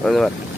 同志们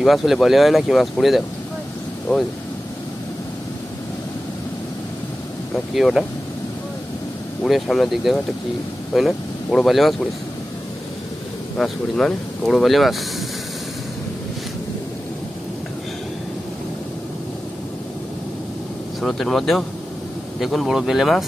কি মাছ বলে বলে হয় না, কি মাছ পুড়ে দাও। ওই না, কি ওটা? উড়ে সামনের দিক দেখো একটা কি? ওই না বড় বালি মাছ পড়িস মাছ পড়িস মানে বড় বালি মাছ। স্রোতের মধ্যেও দেখুন বড় বেলে মাছ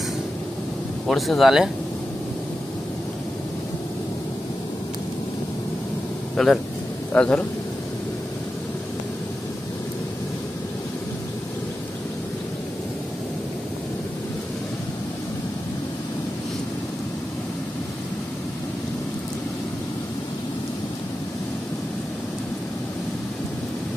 পড়েছে জালে। ধর ধরো।